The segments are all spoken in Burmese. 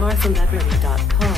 marthaLibrary.com.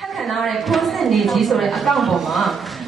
ဟက်ခံထားတဲ့ခွန်းစင်နေကြီးဆိုတဲ့အကောင့်ပေါ်မှာ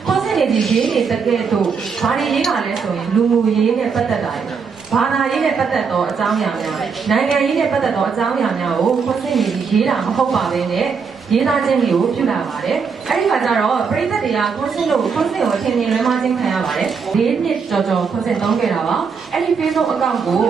ခွန်းစင်နေကြီးရေးနေတကယ်တော့ဘာတွေရေးတာလဲဆိုရင်လူမှုရေးနဲ့ပတ်သက်တာတွေဘာသာရေးနဲ့ပတ်သက်သောအကြောင်းအရာများနိုင်ငံရေးနဲ့ပတ်သက်သောအကြောင်းအရာများကိုခွန်းစင်နေကြီးရေးတာမဟုတ်ပါဘဲနဲ့ ရေးသားခြင်းတွေကိုပြုလာပါတယ်အဲ့ဒီခါကျတော့ပရိသတ်တွေကခွန်းစင်လို့ခွန်းစင်ကိုအထင်မြင်လွဲမှားခြင်းခံရပါတယ်၄နှစ်ကျော်ကျော်ခွန်းစင်သုံးခဲ့တာပါအဲ့ဒီ Facebook အကောင့်ကို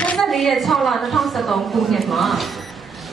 24ရက်6လ2013ခုနှစ်မှာ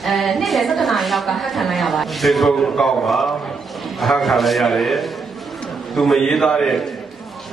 အဲနေ့လယ်7နာရီလောက်ကဟက်ခံလိုက်ရပါတယ် Facebook အကောင့်မှာအဟံခံလိုက်ရတယ်။သူမရေးသားတဲ့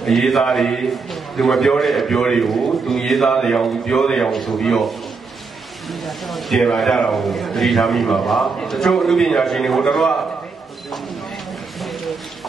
အရေးသားတွေသူမပြောတဲ့အပြောတွေကိုသူရေးသားတဲ့အောင်ပြောတဲ့အောင်ဆိုပြီးတော့ ပြင်လာကြတာကိုသတိထားမိပါပါ။တချို့အမှုပညာရှင်တွေဟိုတော့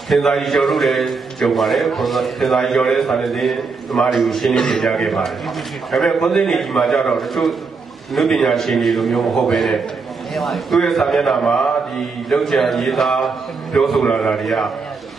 သင်္သာရီကျော်တို့လည်းကြုံပါတယ်။သင်္သာရီကျော်လည်းစာနယ်ဇင်းသမားတွေကိုရှင်းလင်းပြပြခဲ့ပါတယ်။ဒါပေမဲ့ခွန်စင်းနေကြီးမှာကြတော့တချို့အမှုပညာရှင်တွေလိုမျိုးမဟုတ်ပဲနဲ့သူ့ရဲ့စာမျက်နှာမှာဒီလောက်ချံရေးသားပြောဆိုလာတာတွေက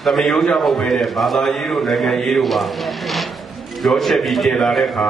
သမယုံကြမဟုတ်ပဲနဲ့ဘာသာရေးတို့နိုင်ငံရေးတို့ပါ ပြောချက်ပြီးတင်လာတဲ့အခါ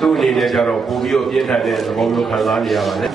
သူ့အနေနဲ့ကြတော့ပို့ပြီးတော့ပြင်းထန်တဲ့သဘောမျိုးခံစားနေရပါတယ်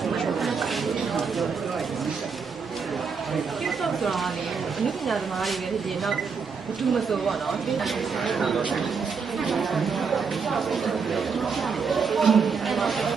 TikTok ဆိုတာလေအနုပညာသမားတွေပဲဖြစ်ဖြစ်တော့ဘူးတူမဆိုပေါ့နော်အဲ့ဒါပြ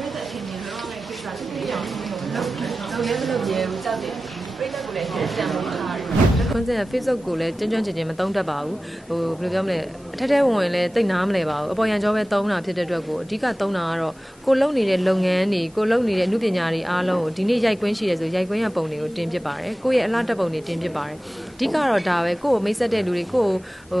ည်သက်ချင်းနေတော့လည်းကိစ္စတွေအောင်လုပ်လည်းမလုပ်ရဲဘူးကြောက်တယ်ပြည်သက်ကိုလည်းကြံလို့ထားတယ် ခွန်းစင်က Facebook ကိုလည်းကြွကြွကြင်ကြင်မသုံးတတ်ပါဘူးဟိုဘယ်လိုပြောမလဲအထက်ထဲဝင်ဝင်လည်းတိတ်နားမလဲပါဘူးအပေါ်ရန်ကြောပဲသုံးတာဖြစ်တဲ့အတွက်ကိုအဓိကသုံးတာကတော့ကိုလုံနေတဲ့လုပ်ငန်းတွေကိုလုံနေတဲ့အမှုပညာတွေအားလုံးကိုဒီနေ့ရိုက်ကွင်းရှိတယ်ဆိုရိုက်ကွင်းရပုံတွေကိုတင်ပြပါတယ်ကိုယ့်ရဲ့အလားတက်ပုံတွေတင်ပြပါတယ်အဓိကတော့ဒါပဲကိုယ့်ကိုမိတ်ဆက်တဲ့လူတွေကိုယ့်ကို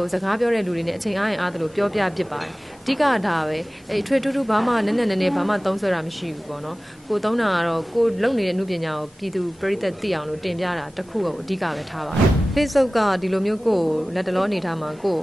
ဟိုစကားပြောတဲ့လူတွေနဲ့အချိန်အားရင်အားသလိုပြောပြဖြစ်ပါတယ်အ ဓိကဒါပဲအဲ့ထွေထူးထူးဘာမှနည်းနည်းနည်းနည်းဘာမှသုံးဆွဲတာမရှိဘူးပေါ့နော်ကိုသုံးတာကတော့ကိုလုံနေတဲ့နုပညာကိုပြည်သူပရိသတ်သိအောင်လို့တင်ပြတာတစ်ခုကိုအဓိကပဲထားပါတယ် Facebook ကဒီလိုမျိုးကိုလက်တလောအနေထားမှာကို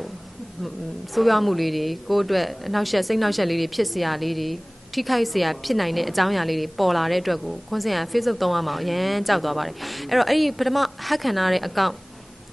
ဆိုးရွားမှုလေးတွေကိုအတွက်အနောက်ရှက်စိတ်နောက်ရှက်လေးတွေဖြစ်စရာလေးတွေထိခိုက်စရာဖြစ်နိုင်တဲ့အကြောင်းအရာလေးတွေပေါ်လာတဲ့အတွက်ကိုခွန်စင်က Facebook သုံးရမှာအရန်ကြောက်သွားပါတယ်အဲ့တော့အဲ့ဒီပထမဟက်ခံထားတဲ့ account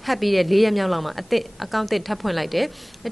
ဟက်ပြီးတဲ့၄ရက်မြောက်လောက်မှာအစ်အကောင့်တစ်ထပ်ဖွင့်လိုက်တယ်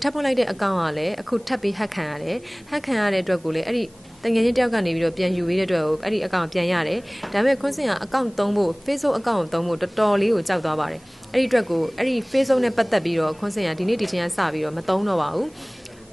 ထပ်ဖွင့်လိုက်တဲ့အကောင့်ကလည်းအခုထပ်ပြီး hack ခံရတယ် hack ခံရတဲ့အတွက်ကိုလည်းအဲ့ဒီတငယ်ချင်းတယောက်ကနေပြီးတော့ပြန်ယူပေးတဲ့အတွက်ကိုအဲ့ဒီအကောင့်ပြန်ရတယ်ဒါပေမဲ့ခွန်းစင်ကအကောင့်သုံးဖို့ Facebook အကောင့်ကိုသုံးဖို့တော်တော်လေးကိုကြောက်သွားပါတယ်အဲ့ဒီအတွက်ကိုအဲ့ဒီ Facebook နဲ့ပတ်သက်ပြီးတော့ခွန်းစင်ကဒီနေ့ဒီချိန်ကစပြီးတော့မသုံးတော့ပါဘူး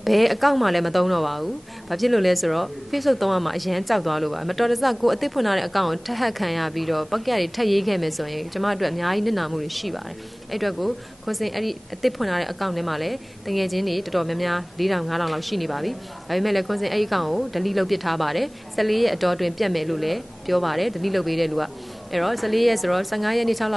ဘယ်အကောင့်မှလည်းမသုံးတော့ပါဘူး။ဘာဖြစ်လို့လဲဆိုတော့ Facebook သုံးရမှာအရန်ကြောက်သွားလို့ပါ။မတော်တဆကိုအသစ်ဖွင့်ထားတဲ့အကောင့်ကိုထပ်ဟက်ခံရပြီးတော့ပတ်ကက်တွေထပ်ရေးခဲ့မယ်ဆိုရင်ကျမတို့အများကြီးနစ်နာမှုတွေရှိပါတယ်။အဲ့အတွက်ကိုခွန်စင်အဲ့ဒီအသစ်ဖွင့်ထားတဲ့အကောင့်ထဲမှာလည်းတငယ်ချင်းတွေတော်တော်များများ4000 5000လောက်ရှိနေပါပြီ။ဒါပေမဲ့လည်းခွန်စင်အဲ့ဒီအကောင့်ကို delete လုပ်ပစ်ထားပါတယ်။14ရက်အတော်တွင်ပြတ်မယ်လို့လည်းပြောပါတယ်။ delete လုပ်ပေးတဲ့လူက အဲ့တော့14ရက်ဆိုတော့15ရက်နေ့6လ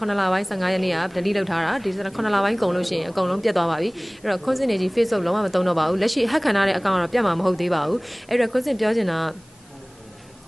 9လပိုင်း15ရက်နေ့က delete လုပ်ထားတာဒီ9လပိုင်းကုန်လို့ရှိရင်အကုန်လုံးပြတ်သွားပါပြီအဲ့တော့ခွန်းစင်နေကြီး Facebook လုံးဝမသုံးတော့ပါဘူးလက်ရှိ hack ခံထားတဲ့အကောင့်ကတော့ပြတ်မှာမဟုတ်သေးပါဘူးအဲ့တော့ခွန်းစင်ပြောချင်တာ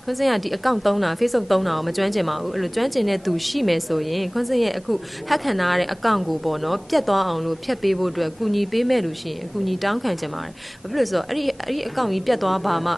ခွန်းစင်ကဒီအကောင့်သုံးတာ Facebook သုံးတာကိုမကျွမ်းကျင်ပါဘူးအဲ့လိုကျွမ်းကျင်တဲ့သူရှိမယ်ဆိုရင်ခွန်းစင်ရဲ့အခု hack ခံထားတဲ့အကောင့်ကိုပေါ့နော်ပြတ်သွားအောင်လို့ဖျက်ပေးဖို့အတွက်ကူညီပေးမဲ့လူရှိရင်အကူညီတောင်းခံချင်ပါတယ်ဘာဖြစ်လို့ဆိုတော့အဲ့ဒီအဲ့ဒီအကောင့်ကြီးပြတ်သွားပါမှ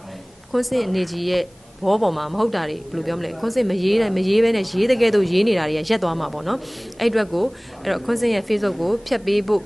ခွန်းစင်အနေကြီးရဲ့ ဘောပေါ်မှာမဟုတ်တာတွေဘယ်လိုပြောမလဲခွန်းစင်မရေးတယ်မရေးဘဲနဲ့ရေးတကယ်တော့ရေးနေတာတွေကရက်သွားမှာပေါ့နော်အဲ့အတွက်ကိုအဲ့တော့ခွန်းစင်ရဲ့ Facebook ကိုဖျက်ပေးဖို့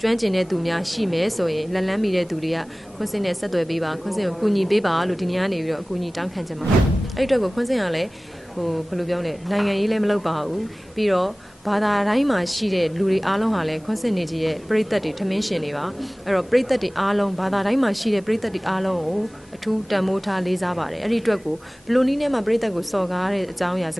ကျွမ်းကျင်တဲ့သူများရှိမယ်ဆိုရင်လက်လန်းမိတဲ့သူတွေကခွန်းစင်နဲ့ဆက်သွယ်ပေးပါခွန်းစင်ကိုကူညီပေးပါလို့ဒီနေ့ကနေပြီးတော့အကူအညီတောင်းခံချင်ပါတယ်အဲ့အတွက်ကိုခွန်းစင်ကလည်းဟိုဘယ်လိုပြောမလဲနိုင်ငံရေးလည်းမလုပ်ပါဘူးပြီးတော့ဘာသာတိုင်းမှာရှိတဲ့လူတွေအားလုံးဟာလည်းခွန်းစစ်နေကြီးရဲ့ပြည်သက်တွေထမင်းရှင်တွေပါအဲ့တော့ပြည်သက်တွေအားလုံးဘာသာတိုင်းမှာရှိတဲ့ပြည်သက်တွေအားလုံးကိုအ ထူးတန်မိုးထားလေးစားပါတယ်အဲ့ဒီအတွက်ကိုဘလူနီးနဲ့မှာပြည်သက်ကိုစော်ကားတဲ့အကြောင်းအရာစ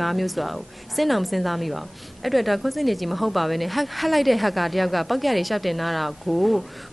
ကားမျိုးဆိုတာကိုစဉ်းတော်မစဉ်းစားမိပါဘူးအဲ့အတွက်ဒါခွန်းစစ်နေကြီးမဟုတ်ပါပဲနဲ့ဟက်ဟက်လိုက်တဲ့ဟက်ကာတယောက်ကပောက်ကြတွေရှောက်တင်နာတာကို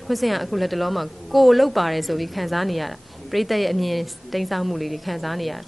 ခွန်းစစ်ကအခုလက်တလုံးမှာကိုလောက်ပါတယ်ဆိုပြီးခံစားနေရတာပြည်သက်ရဲ့အမြင်တိမ်ဆောင်မှုလေးတွေခံစားနေရတယ်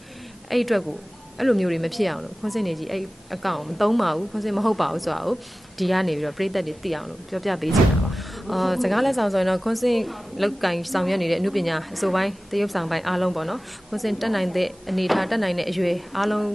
အဲ့ဒီအတွက်ကို အဲ့လိုမျိုးတွေမဖြစ်အောင်လို့ခွန်းစင်နေကြီးအဲ့အကောင့်မသုံးပါဘူးခွန်းစင်မဟုတ်ပါဘူးဆိုတာကိုဒီကနေပြီးတော့ပြည်သက်တွေသိအောင်လို့ပြောပြပေးချင်တာပါအာစကားလက်ဆောင်ဆိုရင်တော့ခွန်းစင်လောက်ကင်ဆောင်ရွက်နေတဲ့အမှုပညာအစိုးပိုင်းတရုပ်ဆောင်ပိုင်းအားလုံးပေါ့နော်ခွန်းစင်တက်နိုင်တဲ့အနေထားတက်နိုင်တဲ့အရွယ်အားလုံး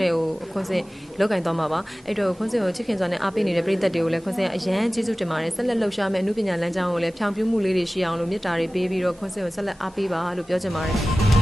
နဲ့ဟိုခွန်းစင်လောက်ကင်သွားမှာပါအဲ့တော့ခွန်းစင်ကိုချစ်ခင်စွာနဲ့အားပေးနေတဲ့ပြည်သက်တွေကိုလည်းခွန်းစင်ကအရန်ကျေးဇူးတင်ပါတယ်ဆက်လက်လှူရှားမဲ့အမှုပညာလမ်းကြောင်းကိုလည်းဖြောင်ပြမှုလေးတွေရှိအောင်လို့မေတ္တာတွေပေးပြီးတော့ခွန်းစင်ကိုဆက်လက်အားပေးပါလို့ပြောချင်ပါတယ်